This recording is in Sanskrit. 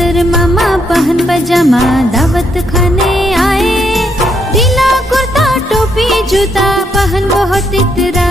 सुंदर मामा पहन पजामा दावत खाने आए। बिना कुर्ता टोपी जूता पहन बहुत इतरा।